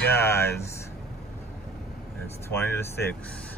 guys. It's 20 to 6.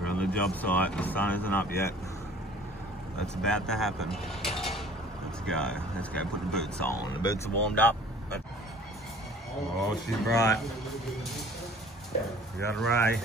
We're on the job site. The sun isn't up yet. That's about to happen. Let's go. Let's go put the boots on. The boots are warmed up. Oh, she's bright. We got Ray.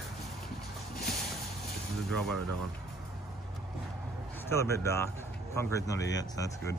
This is the job we're doing. Still a bit dark. Concrete's not here yet, so that's good.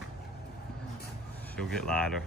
She'll get lighter.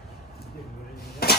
Right,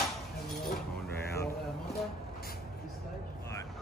oh,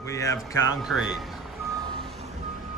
we have concrete.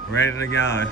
Ready to go.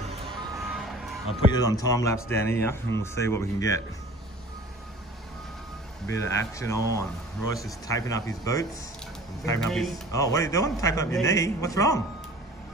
I'll put you on time lapse down here and we'll see what we can get. A Bit of action on. Royce is taping up his boots. Taping up his, oh, what are you doing? Taping up your knee? What's wrong?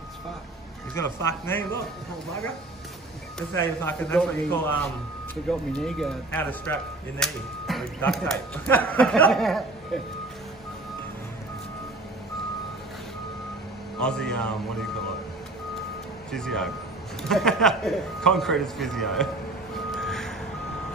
It's fucked. He's got a fucked knee, look. Little bugger. That's how you fucking, that's what you call um, Forgot my knee guard. how to strap your knee with duct tape. Aussie, um, what do you call it? Physio. Concrete is physio.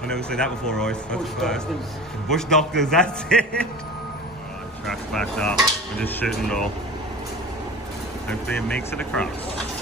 I've never seen that before, Royce. That's Bush first. doctors. Bush doctors, that's it. Alright, track's backed up. We're just shooting it all. Hopefully it makes it across.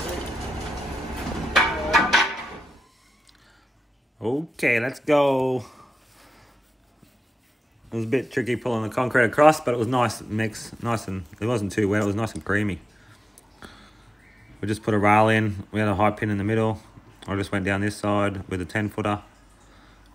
Okay, let's go. It was a bit tricky pulling the concrete across, but it was nice mix, nice and it wasn't too wet. It was nice and creamy. We just put a rail in. We had a high pin in the middle. I just went down this side with a ten footer.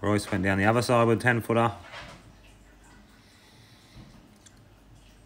Royce went down the other side with a ten footer.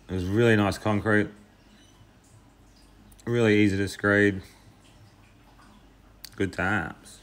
It was really nice concrete. Really easy to screed. Good times.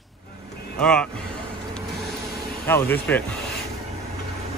All right. That was this bit.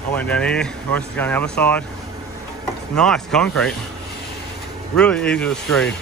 I went down here, Royce is going the other side. It's nice concrete. Really easy to screed.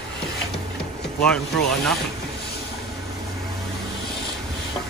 Floating through like nothing.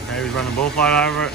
Maybe he's running bull float over it.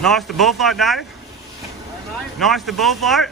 Nice to bull float, Dave. Nice to bull float.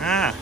Yeah.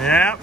Yep.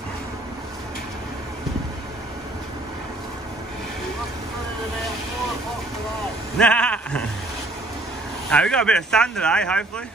Nah. nah. We got a bit of sun today, hopefully.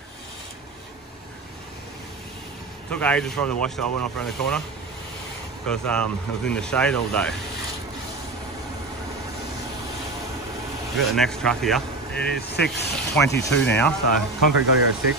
Took ages for the wash that went off around the corner because um, it was in the shade all day. We got the next truck here. It is 6.22 now, so concrete got here at 6.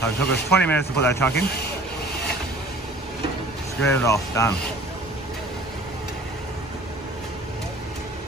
So it took us 20 minutes to put that truck in. Squared it off, done.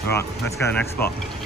Alright, let's go to the next spot.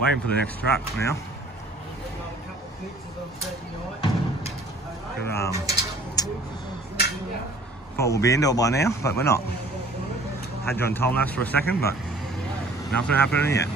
Waiting for the next truck now. Got, um, thought we'll be into it by now, but we're not. Had on time lapse for a second, but nothing happening yet.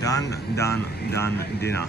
Done, done, done dinner.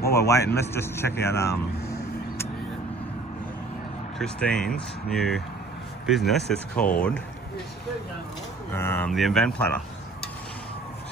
While we're waiting, let's just check out um, Christine's new business. It's called um, the Event Platter.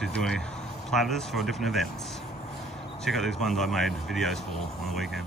She's doing platters for different events. Check out these ones I made videos for on the weekend.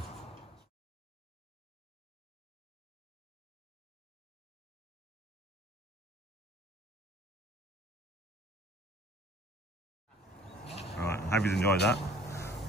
Alright, hope you enjoyed that.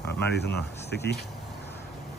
Alright, Maddie's on the sticky.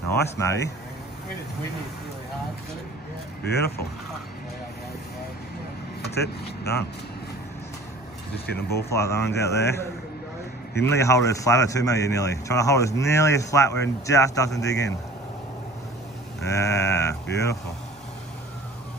Nice, Maddie. When it's windy, it's really hard to do. Yeah. Beautiful. That's it. Done. Just getting the bull float lines out there. You nearly hold it as flat too, mate. You nearly trying to hold it as nearly as flat it just doesn't dig in. Yeah, beautiful.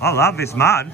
I love this mud.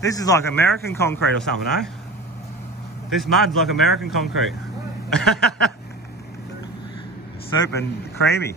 This is like American concrete or something, eh? This mud's like American concrete. Soup and creamy.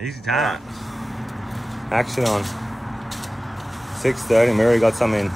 Easy time. Action on. 6.30 and we already got some in.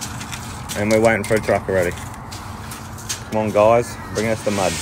And we're waiting for a truck already. Come on guys, bring us the mud.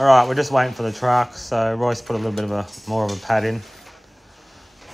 Alright, we're just waiting for the truck. So Royce put a little bit of a more of a pad in.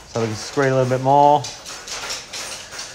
So we can screed a little bit more.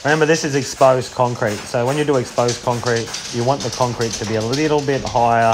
Remember, this is exposed concrete. So when you do exposed concrete, you want the concrete to be a little bit higher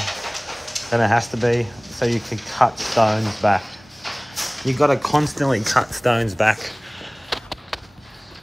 than it has to be so you can cut stones back. You've got to constantly cut stones back.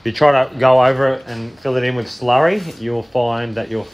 If you try to go over it and fill it in with slurry, you'll find that you'll,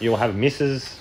you'll have misses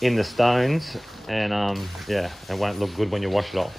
in the stones and um, yeah, it won't look good when you wash it off.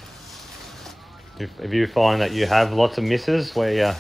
If, if you find that you have lots of misses where you,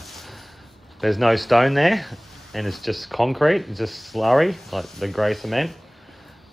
there's no stone there and it's just concrete, it's just slurry, like the grey cement,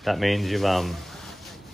that means you've, um,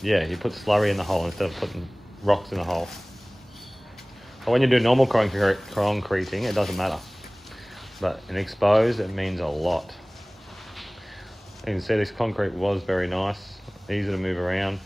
yeah, you put slurry in the hole instead of putting rocks in the hole. But when you do normal concrete, concreting, it doesn't matter. But in exposed, it means a lot. You can see this concrete was very nice, easy to move around.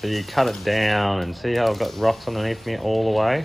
So you cut it down and see how I've got rocks underneath me all the way.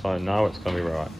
So I know it's going to be right.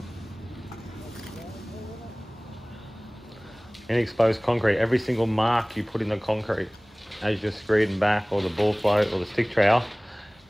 In exposed concrete, every single mark you put in the concrete as you're screeding back or the bull float or the stick trowel,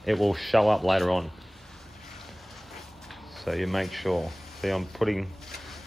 it will show up later on. So you make sure. See I'm putting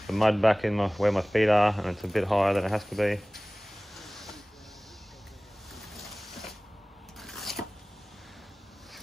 the mud back in my, where my feet are and it's a bit higher than it has to be.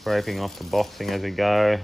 Scraping off the boxing as we go.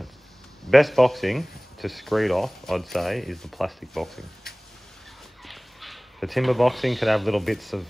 Best boxing to screed off, I'd say, is the plastic boxing. The timber boxing could have little bits of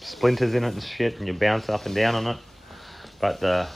splinters in it and shit and you bounce up and down on it. But the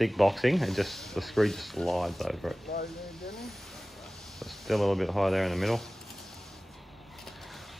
plastic boxing, and just the screed just slides over it. So still a little bit high there in the middle.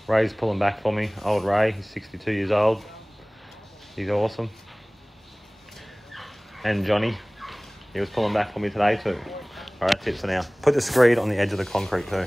Ray's pulling back for me. Old Ray, he's 62 years old. He's awesome. And Johnny, he was pulling back for me today too. All right, tips for now. Put the screed on the edge of the concrete too.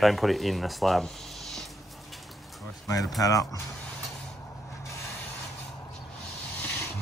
Don't put it in the slab. Just made a pad up.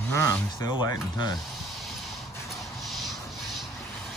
Oh, I'm still waiting too.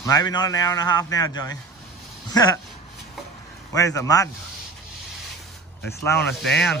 Maybe not an hour and a half now, Johnny. Where's the mud? They're slowing us down.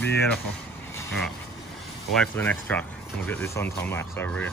Beautiful. Alright, we'll wait for the next truck and we'll get this on time lapse over here.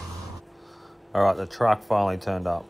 All right, the truck finally turned up.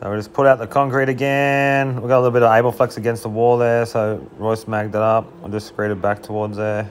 So we just put out the concrete again. We got a little bit of Abelflex against the wall there, so Royce magged it up. I just screwed it back towards there.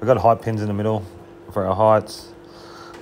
We got height pins in the middle for our heights.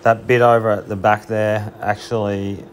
That bit over at the back there actually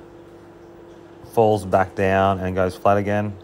falls back down and goes flat again.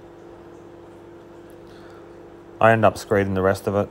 I end up screeding the rest of it.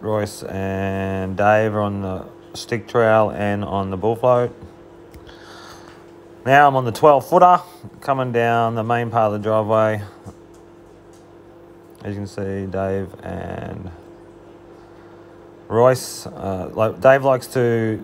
Royce and Dave are on the stick trowel and on the bull float. Now I'm on the 12 footer coming down the main part of the driveway. As you can see, Dave and Royce, uh, like Dave likes to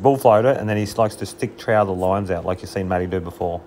bull float it and then he likes to stick trowel the lines out like you've seen Matty do before.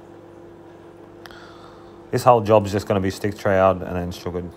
This whole job's just going to be stick troweled and then sugared.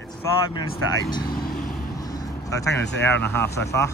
It's five minutes to eight. So it's taken us an hour and a half so far.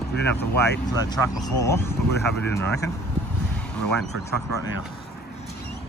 We didn't have to wait for that truck before. But We would have it in, I reckon. And we're waiting for a truck right now.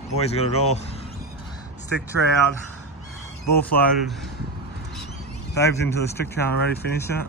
Boys got it all. Stick troweled, bull floated. Dave's into the stick trowel already, to finish it.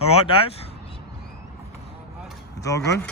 All right, Dave? It's all good?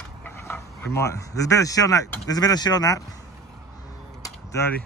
We might, there's a bit of shit on that, there's a bit of shit on that. Dirty.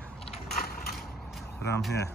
But um, yeah,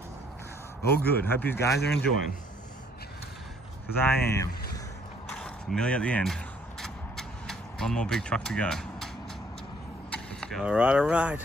all good. Hope you guys are enjoying. Because I am. Nearly at the end. One more big truck to go. Let's go. All right, all right.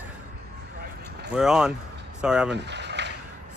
We're on. Sorry I haven't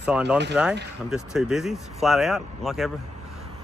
signed on today. I'm just too busy, flat out, like every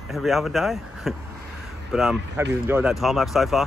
every other day. but um, hope you've enjoyed that time lapse so far.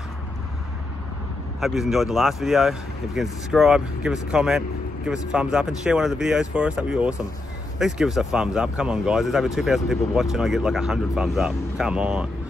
Hope you've enjoyed the last video. If you can subscribe, give us a comment, give us a thumbs up, and share one of the videos for us, that would be awesome. At least give us a thumbs up. Come on, guys. There's over 2,000 people watching. I get like 100 thumbs up. Come on.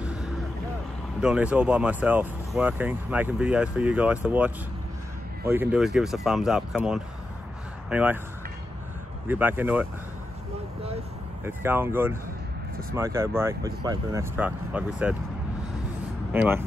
Doing this all by myself, working, making videos for you guys to watch. All you can do is give us a thumbs up. Come on. Anyway, we'll get back into it. It's going good. It's a smoko break. We're just waiting for the next truck, like we said. Anyway,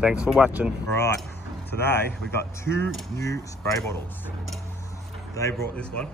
thanks for watching. Right, today we've got two new spray bottles. They brought this one.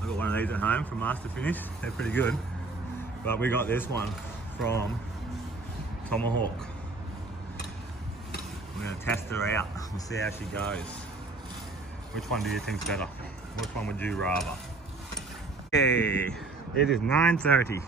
I got one of these at home from Master Finish. They're pretty good. But we got this one from Tomahawk. I'm gonna test her out and see how she goes. Which one do you think's better? Which one would you rather? Okay, it is 9.30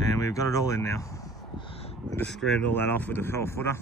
and we've got it all in now. I just screwed all that off with the 12 footer.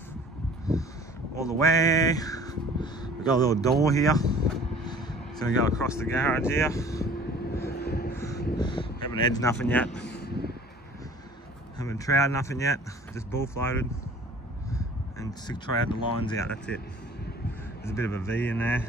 All the way. We've got a little door here. It's gonna go across the garage here. Haven't edged nothing yet. Haven't trowed nothing yet. Just bull floated and stick troweled the lines out. That's it. There's a bit of a V in there.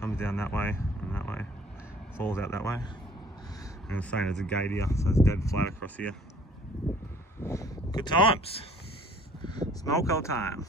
Comes down that way and that way. Falls out that way. And the same as a gate here, so it's dead flat across here. Good times. Smoke all time.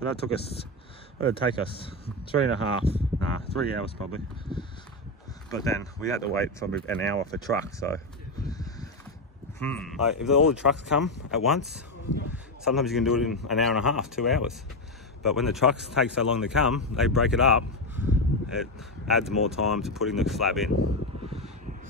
That took us, what did it take us? Three and a half, nah, three hours probably. But then we had to wait for an hour for truck, so. Hmm. Like, if all the trucks come at once, sometimes you can do it in an hour and a half, two hours. But when the trucks take so long to come, they break it up. It adds more time to putting the slab in.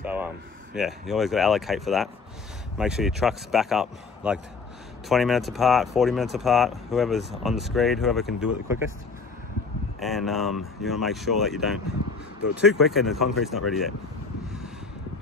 So um, yeah, you always got to allocate for that. Make sure your trucks back up like 20 minutes apart, 40 minutes apart, whoever's on the screed, whoever can do it the quickest. And um, you want to make sure that you don't do it too quick and the concrete's not ready yet.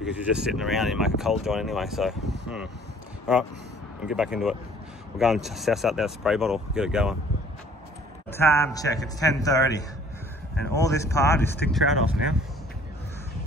Because you're just sitting around and you make a cold joint anyway. So, hmm. all right, we'll get back into it. We'll go and test out that spray bottle, get it going. Time check, it's 10.30. And all this part is stick trout off now.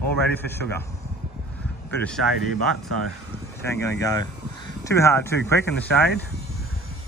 All ready for sugar. Bit of shade here, but so it ain't gonna go too hard too quick in the shade.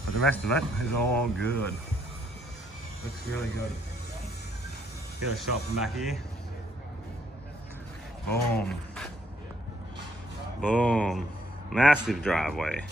But the rest of it is all good. Looks really good. Get a shot from back here. Boom. Boom. Massive driveway.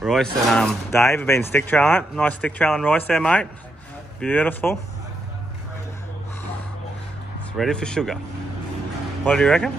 Royce and um, Dave have been stick troweling. Nice stick troweling Royce there, mate. Beautiful. It's ready for sugar. What do you reckon?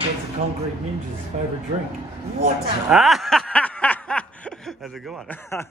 That's a concrete ninja's favourite drink. What? That's a good one.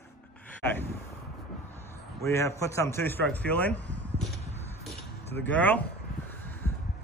okay. We have put some two-stroke fuel in to the girl.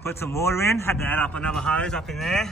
Put some water in. Had to add up another hose up in there.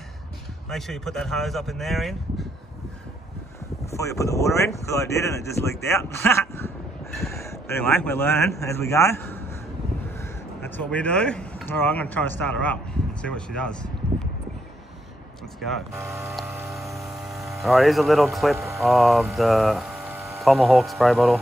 Make sure you put that hose up in there in before you put the water in, because I did and it just leaked out. but anyway, we're learning as we go. That's what we do. All right, I'm gonna try to start her up and see what she does. Let's go. All right, here's a little clip of the Tomahawk spray bottle.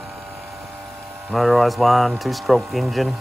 Motorized one, two-stroke engine.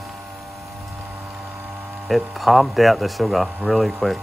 It pumped out the sugar really quick.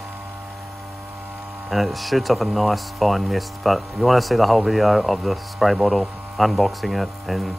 And it shoots off a nice fine mist. But if you want to see the whole video of the spray bottle, unboxing it and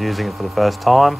using it for the first time,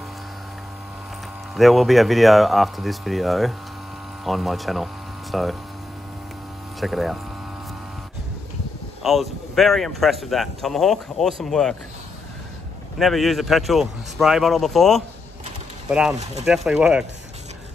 there will be a video after this video on my channel. So check it out. I was very impressed with that Tomahawk. Awesome work. Never used a petrol spray bottle before, but um, it definitely works.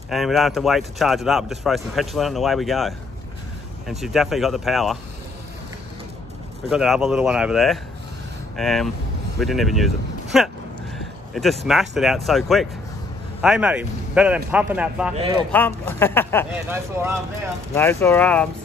And we don't have to wait to charge it up. Just throw some petrol in and away we go. And she's definitely got the power. We've got that other little one over there, and we didn't even use it. it just smashed it out so quick. Hey, Matty, better than pumping that fucking Yeah. little pump. Yeah, no sore arms now. No sore arms.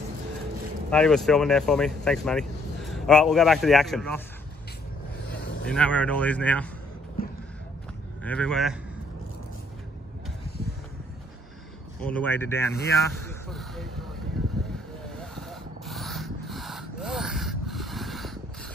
Matty was filming there for me. Thanks, Matty. All right, we'll go back to the action. You know where it all is now. Everywhere. All the way to down here.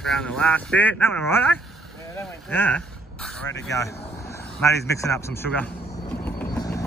Around the last bit. That went all right, eh? Yeah, that went Yeah. Ready to go. Matty's mixing up some sugar.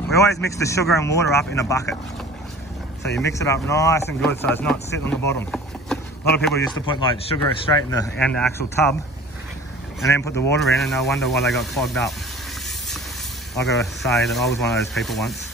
We always mix the sugar and water up in a bucket. So you mix it up nice and good so it's not sitting on the bottom. A lot of people used to put like sugar straight in the, in the actual tub and then put the water in and no wonder why they got clogged up. I gotta say that I was one of those people once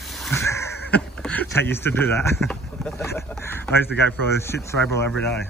that used to do that. I used to go for a shit cerebral every day.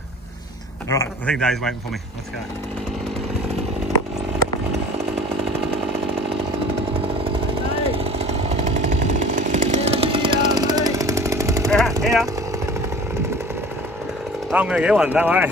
All right, I think Dave's waiting for me. Let's go. Yeah, yeah. I'm gonna get one, don't worry.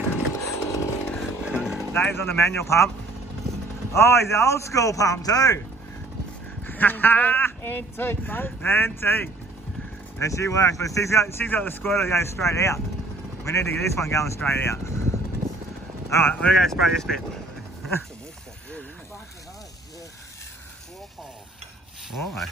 Dave's on the manual pump. Oh, he's the old school pump too. Antique, mate. Antique. And she works, but she's got, she's got the squirter going straight out. We need to get this one going straight out. All right, we're gonna spray this bit. Why?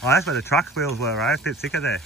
Oh, that's where the truck wheels were, right? A bit thicker there.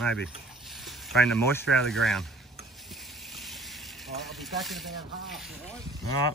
Maybe. Drain the moisture out of the ground. I'll be back in about half, alright? Alright.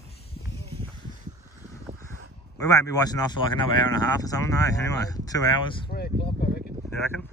We won't be washing off for like another hour and a half or something, no? Anyway, two hours. Three o'clock, I reckon. You reckon?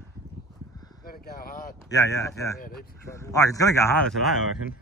Go hard. Yeah, yeah, yeah. about heaps of trouble. Oh, it's gonna go harder today, I reckon.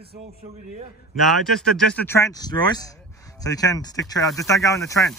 Is this all sugared here? No, just a, just the trench, Royce. So you can stick trowel. Just don't go in the trench.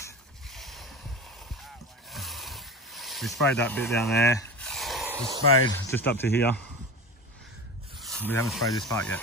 We sprayed that bit down there. We sprayed just up to here. We haven't sprayed this part yet.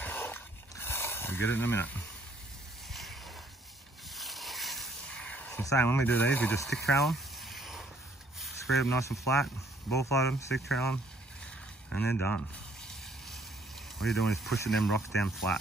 We'll get it in a minute. So I'm saying when we do these, we just stick trowel them, spread them nice and flat, bull float them, stick trowel them, and they're done. What you're doing is pushing them rocks down flat.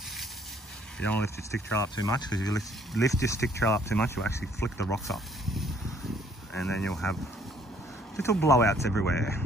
You don't lift your stick trowel up too much because if you lift, lift your stick trowel up too much, you'll actually flick the rocks up. And then you'll have little blowouts everywhere.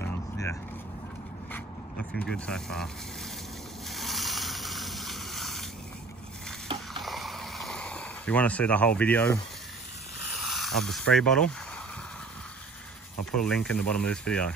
Um, yeah, looking good so far. You want to see the whole video of the spray bottle, put a link in the bottom of this video.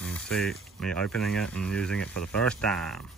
You can see me opening it and using it for the first time.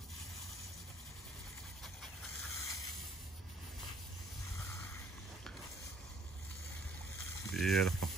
Beautiful.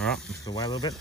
All right, just away a little bit.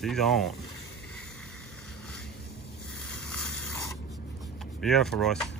She's on. Beautiful, Royce.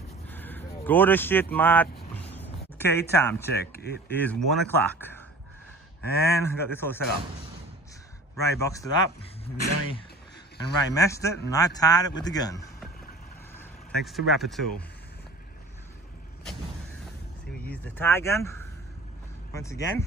Good to shit, mate. Okay, time check. It is one o'clock. And I got this all set up. Ray boxed it up. And, and Ray messed it and I tied it with the gun. Thanks to Rapper Tool. See we used the tie gun once again.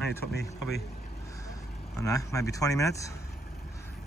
Only took me probably, I don't know, maybe 20 minutes,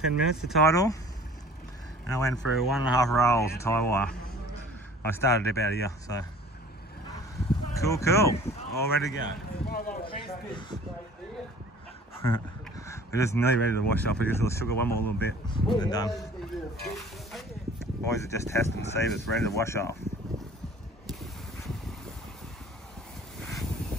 10 minutes to tie it all. And I went through one and a half rolls of tie wire. I started about here, so. Cool, cool. All ready to go. We're just nearly ready to wash off. We just will sugar one more little bit and done. Boys are just testing to see if it's ready to wash off.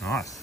Nice.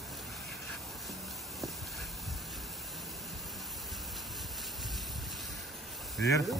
Beautiful.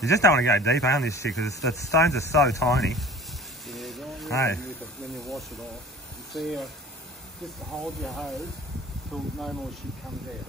You just don't want to go deep on this shit because the stones are so tiny. Yeah, don't Hey. when you wash it off. You see, uh, just hold your hose till no more shit comes out.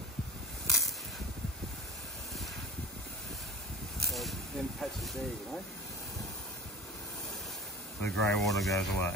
So then patch it there, you know? The grey water goes away.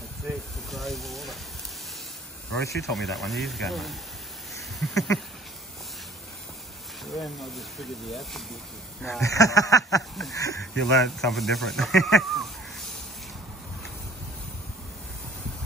That's it, the grey water. Royce, you told me that one years ago. Then I just figured the acid gets it. You learned something different.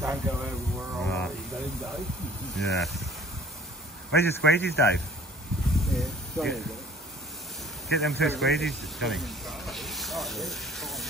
don't go everywhere Right. already. Don't yeah. Where's your squeegees, Dave? Yeah, Johnny got it. Get them two squeegees, Johnny.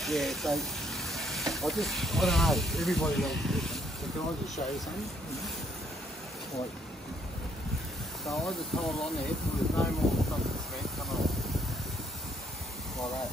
Yeah, so I just, I don't know, everybody loves different. So can I just show you something? Like, so I just hold on there till there's no more stuff that's cement coming off. Like that.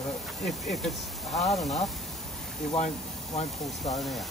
But if, if it's hard enough, it won't, won't pull stone out.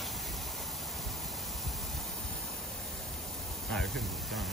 No, it couldn't be done.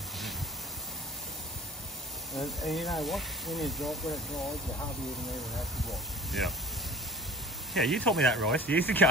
And, and you know what? When you drop, when it dries, the harder you can even have to wash. Yeah. Yeah, you told me that, Royce, years ago.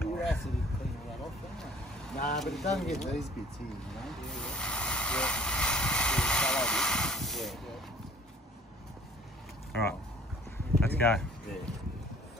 Your acid will clean all that off, don't it? Nah, but it doesn't get these bits here, you know? Yeah, yeah. Yeah. All right, let's go. Yeah.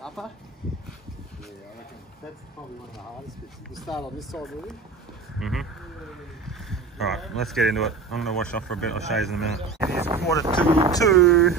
Upper? Yeah, I reckon that's probably one of the hardest bits. You start on this side, really? Mm-hmm. All right, let's get into it. I'm gonna wash off for a bit. I'll show you in a minute. It is quarter to two,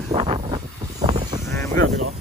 and we got a bit off.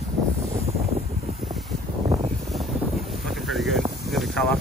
Looking pretty good. Bit of colour.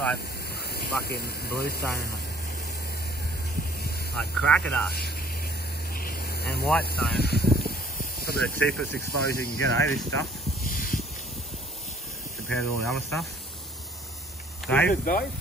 Like fucking bluestone, like cracker dust, and whitestone. Probably the cheapest exposure you can get, eh? This stuff compared to all the other stuff. Is Dave, it Dave?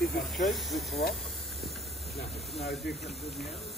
Is it cheap, this rock? No, it's no different than the others.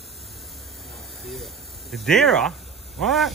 No, yeah. the dearer. What? I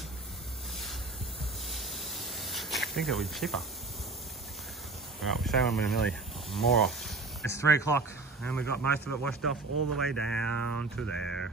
think it was cheaper. All right, we'll show you when we're nearly more off. It's three o'clock and we got most of it washed off all the way down to there.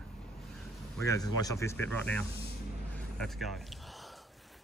We're gonna just wash off this bit right now. Let's go.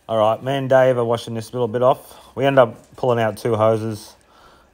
All right, me and Dave are washing this little bit off. We end up pulling out two hoses.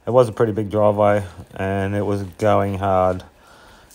It was a pretty big driveway and it was going hard.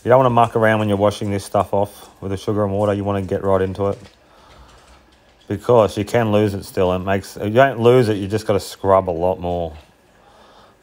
You don't want to muck around when you're washing this stuff off with the sugar and water. You want to get right into it because you can lose it still. It makes if you don't lose it, you just got to scrub a lot more.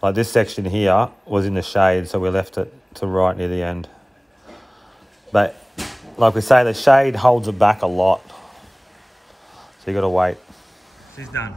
Like this section here was in the shade, so we left it to right near the end. But like we say, the shade holds it back a lot. So you got to wait. She's done.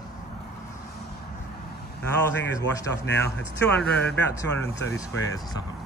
The whole thing is washed off now. It's 200, about 230 squares or something.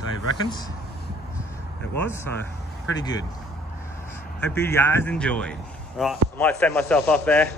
Dave reckons. It was, so pretty good. Hope you guys enjoyed. Right, I might send myself off there.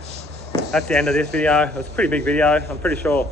That's the end of this video. It was a pretty big video. I'm pretty sure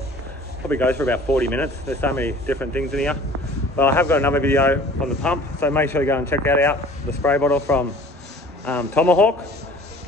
probably goes for about 40 minutes. There's so many different things in here. But I have got another video on the pump, so make sure you go and check that out. The spray bottle from um, Tomahawk.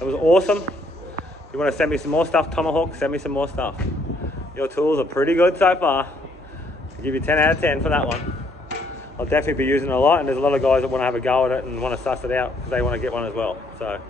It was awesome. If you want to send me some more stuff, Tomahawk, send me some more stuff. Your tools are pretty good so far. I'll give you 10 out of 10 for that one. I'll definitely be using it a lot, and there's a lot of guys that want to have a go at it and want to suss it out because they want to get one as well. So,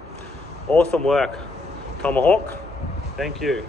awesome work, Tomahawk. Thank you.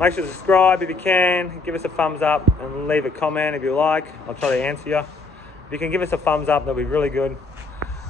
Make sure to subscribe if you can. Give us a thumbs up and leave a comment if you like. I'll try to answer you. If you can give us a thumbs up, that'll be really good.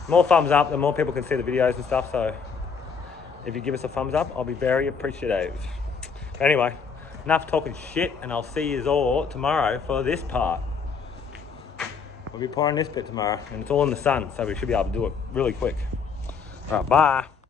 More thumbs up, the more people can see the videos and stuff. So, if you give us a thumbs up, I'll be very appreciative. Anyway, enough talking shit, and I'll see you all tomorrow for this part. We'll be pouring this bit tomorrow, and it's all in the sun, so we should be able to do it really quick. All right, bye.